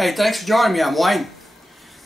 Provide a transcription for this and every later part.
Hey, thanks for joining me. I'm Wayne.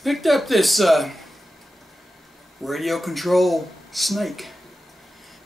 Picked up this uh, radio control snake.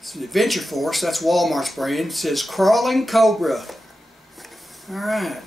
It's an Adventure Force. That's Walmart's brand. It says Crawling Cobra. Alright.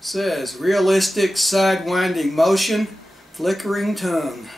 says realistic sidewinding motion, flickering tongue.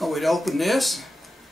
Oh, we'd open this,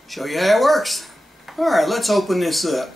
show you how it works. Alright, let's open this up.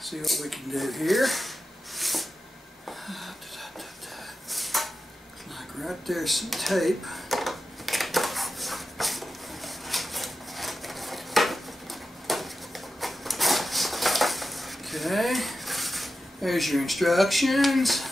See what we can do here. Like right there's some tape. Okay, there's your instructions.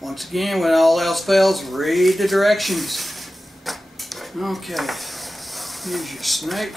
Once again, when all else fails, read the directions. Okay, here's your snake.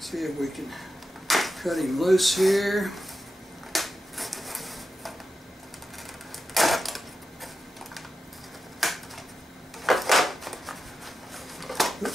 See if we can cut him loose here.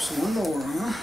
Oops, one more, huh?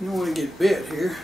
You don't want to get bit here.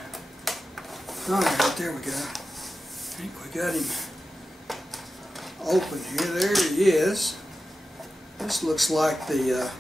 Alright, there we go. I think we got him open here. There he is. This looks like the uh,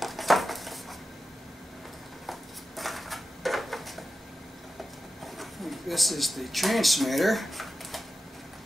this is the transmitter.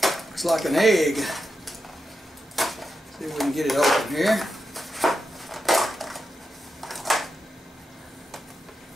Looks like an egg. See if we can get it open here.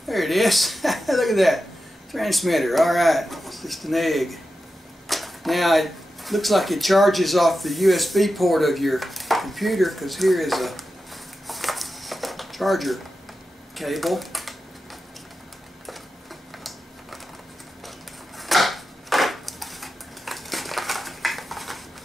There it is. Look at that. Transmitter. Alright. It's just an egg. Now it looks like it charges off the USB port of your computer because here is a charger cable.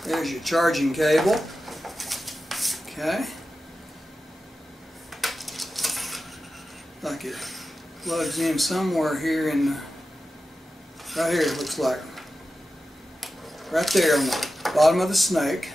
There's your charging cable. Okay. Like it plugs in somewhere here in the, right here it looks like. Right there on the bottom of the snake.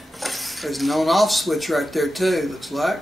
There's an on off switch right there too, looks like.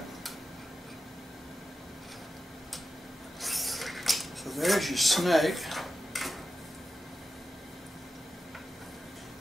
So there's your snake.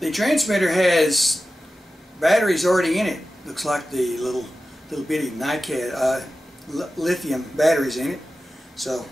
The transmitter has batteries already in it. Looks like the little little bitty NiCad uh, lithium batteries in it. So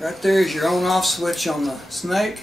right there is your on off switch on the snake.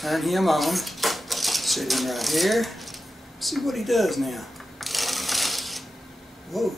Turn him on. Sitting right here. See what he does now. Whoa.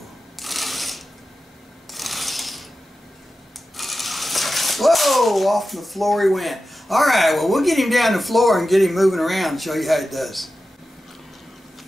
Whoa! Off the floor he went. Alright, well we'll get him down the floor and get him moving around and show you how it does.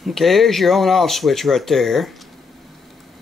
Okay, here's your on off switch right there.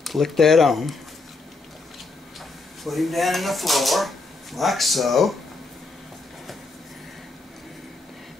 Click that on. Put him down in the floor, like so.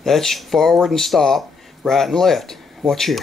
That's forward and stop, right and left. Watch here.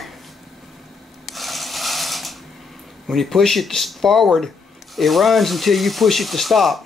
When you push it forward, it runs until you push it to stop.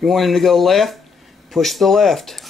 You want him to go left, push the left.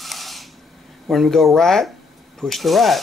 When we go right, push the right.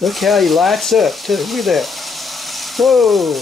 Look how he lights up too. Look at that. Whoa!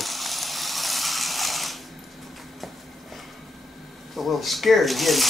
It's a little scared scary getting.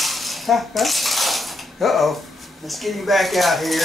Uh-oh. Let's get him back out here.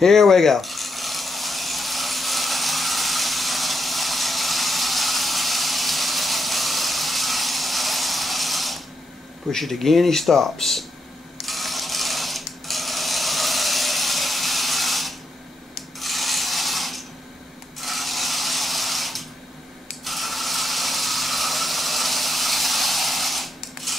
Here we go. Push it again, he stops.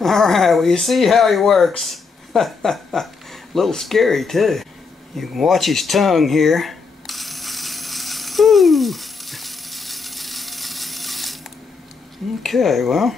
Alright, well you see how he works. A little scary too. You can watch his tongue here. Woo! Okay, well.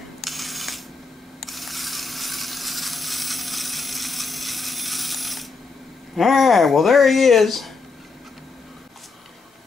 Alright, well there he is.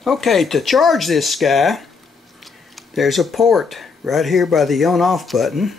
Okay, to charge this guy, there's a port right here by the on off button.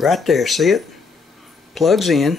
Right there, see it? Plugs in.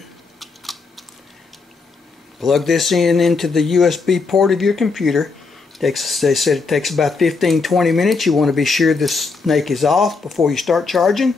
Plug this in into the USB port of your computer. Takes, they said it takes about 15-20 minutes. You want to be sure the snake is off before you start charging.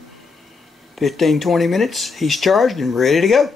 15-20 minutes, he's charged and ready to go.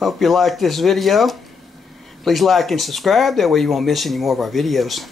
Hope you like this video. Please like and subscribe, that way you won't miss any more of our videos.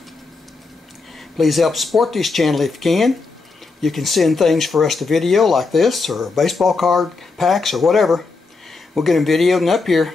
Please help support this channel if you can. You can send things for us to video like this, or baseball card packs, or whatever. We'll get them videoed and up here.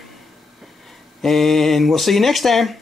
And we'll see you next time.